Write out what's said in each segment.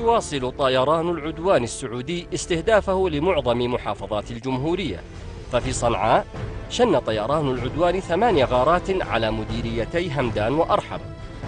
يواصل طيران العدوان السعودي استهدافه لمعظم محافظات الجمهورية. ففي صنعاء شن طيران العدوان ثمان غارات على مديريتي همدان وأرحب.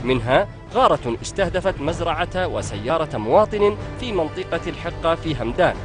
منها غارة استهدفت مزرعة وسيارة مواطن في منطقة الحقة في همدان.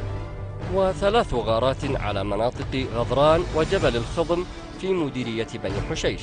وثلاث غارات على مناطق غضران وجبل الخضم في مديرية بني حشيش.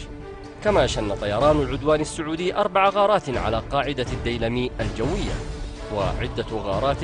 كما شن طيران العدوان السعودي أربع غارات على قاعدة الديلمي الجوية. وعدة غارات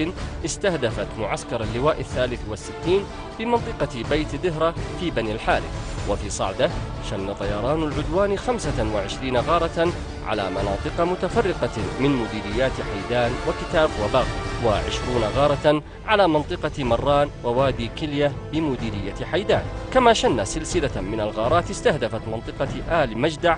استهدفت معسكر اللواء الثالث والستين في منطقة بيت دهرة في بني الحارث. وفي صعدة شن طيران العدوان 25 غارة على مناطق متفرقة من مديريات حيدان وكتاب وباغ. وعشرون غارة على منطقة مران ووادي كلية بمديرية حيدان. كما شن سلسلة من الغارات استهدفت منطقة آل مجدع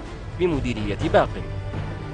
بمديرية باقم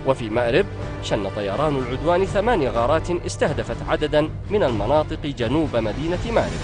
وفي مأرب شن طيران العدوان ثمان غارات استهدفت عددا من المناطق جنوب مدينة مأرب.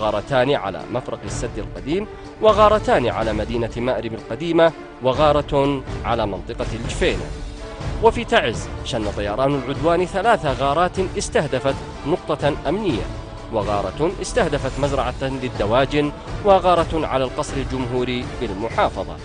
غارتان على مفرق السد القديم وغارتان على مدينة مأرب القديمة وغارة على منطقة الجفينة وفي تعز شن طيران العدوان ثلاث غارات استهدفت نقطة أمنية. وغارة استهدفت مزرعة للدواجن وغارة على القصر الجمهوري بالمحافظة.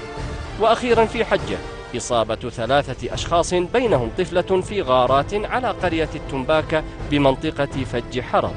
وأخيرا في حجة إصابة ثلاثة أشخاص بينهم طفلة في غارات على قرية التنباكة بمنطقة فج حرم